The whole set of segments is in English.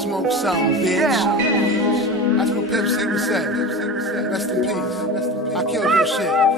Smoke something, bitch. That's what Pimp C would say. Rest in peace. I your shit.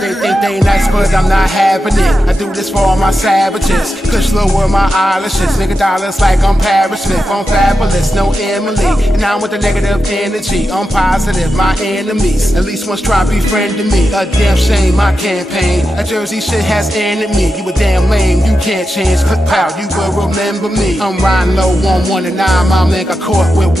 They think they nice, but I'm not having it. I do this for all my savages. Kush lower my eyelashes. Nigga dollars like I'm Paris Smith. I'm fabulous, no Emily. And I'm with the negative energy. I'm positive, my enemies. At least once try befriending me. A damn shame, my campaign. A Jersey shit has ended me. You a damn lame, you can't change. Click pow, you will remember me. I'm riding low on one and nine. My got caught with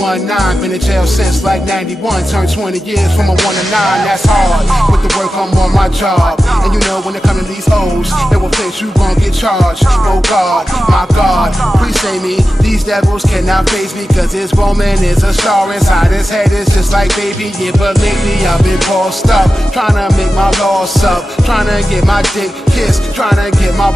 one nine. Been in jail since like 91. Turned 20 years from a one to nine grind that's hard. With the work, I'm on my job. And you know when it come to these O's, they will face you gon' get charged. Oh God, my God, please save me. These devils cannot face me, cause this woman is a star inside his head. It's just like baby, yeah, but lately I've been pulled up. Trying to make my loss up. Trying to get my dick kissed. Trying to get my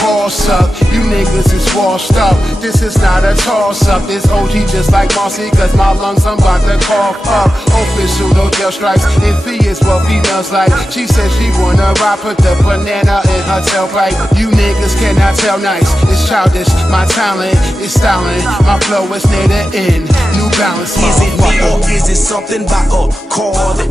balls sucked. You niggas is washed up. This is not a toss up. This OG just like Marcy, cause my lungs, I'm about to cough up. Official, no jail strikes. Atheists 12 females like. She said she wanna ride, put the banana in her tailpipe. You need niggas cannot tell nice. It's childish. My talent is styling. My flow is near the end. New balance. Is it me or is it something by a car that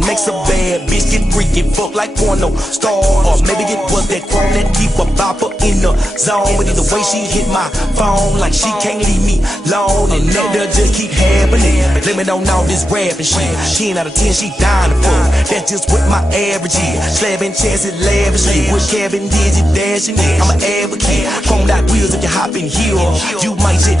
makes a bad bitch get freaky, fuck like porno star? Or maybe it was that phone that keep a bopper in the zone. But either way, she hit my phone like she can't leave me alone, and that just keep happening. Limit on all this rapping shit. Ten out of ten, she dying to fuck. That's just what my average is. Slapping chances lavishly with Kevin Digit dashing it. I'm an advocate. Chrome dot wheels if you hop in here. You might jet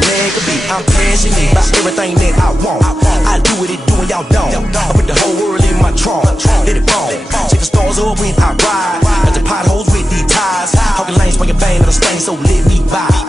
lag a bit. I'm passionate about everything that I want. I do what it do and y'all don't. I put the whole world in my trunk. Let it fall. Check the stars up when I ride. Got the potholes with these ties. Hawking lanes, a bang on the stain, so let me buy.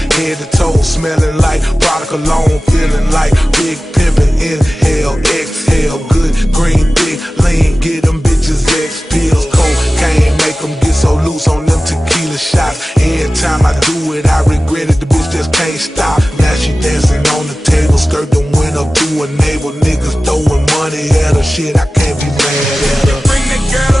Head to toe, smelling like product cologne, feeling like big pimpin'. Inhale, exhale, good green, big lean, get them bitches X pills, cocaine, make them get so loose on them tequila shots. Every time I do it, I regret it. The bitch just can't stop. Now she dancing on the table, skirt them went up to a navel. Niggas throwing money at her, shit, I can't be mad at her. Bring the girl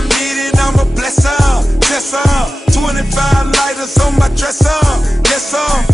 needed, I'ma bless her, bless her. 25 lighters on my dresser, yes sir.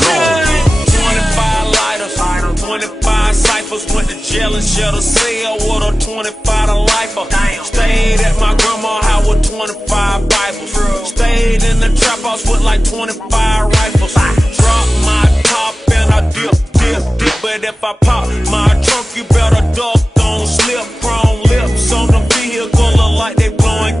25 ciphers, went to jail and shut a cell with a 25 to lifer. Stayed at my grandma house with 25 Bibles. Stayed in the trap house with like 25 rifles. Drop my top and I dip, dip, dip. But if I pop my trunk, you better duck, don't slip. Chrome lips on the vehicle look like they blowing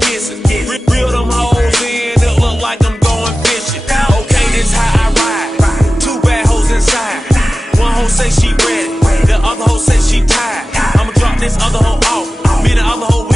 other hoe off. Me and the other hoe